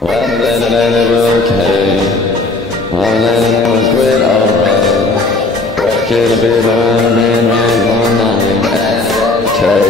Well, then it was okay. It was great, alright. Well, kid, a bit of a man, right, one night, okay.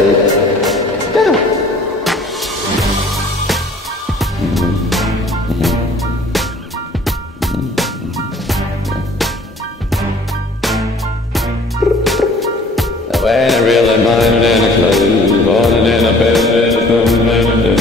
When I really minded in a clue, born in a bed, in a boom, in a.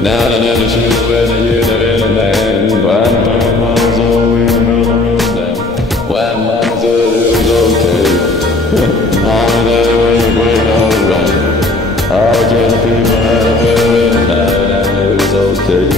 Now I never shoot when I okay.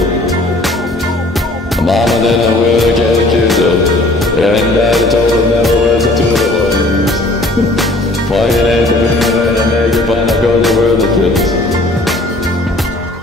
Mama didn't where to get kids up. And daddy told her never listen to the boys. Pointing at the mirror and make it fun cause they were the kids.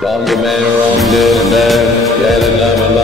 Younger men wrong did and bad. Getting love and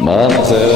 Mama said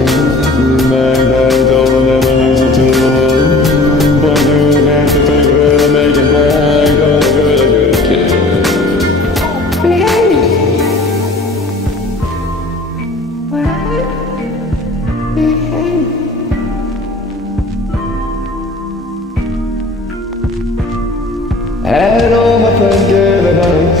And all my friends getting nice.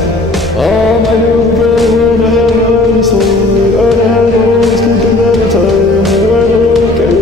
All my new friends when I had a story. And I had always keeping them in time. They were okay.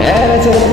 And I tell.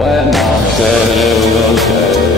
When mama said it was okay.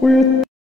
Weird.